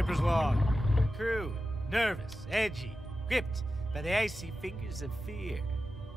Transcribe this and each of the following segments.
Skipper's log. Crew, nervous, edgy, gripped by the icy fingers of fear.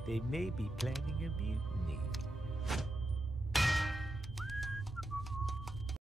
They may be planning a mutiny.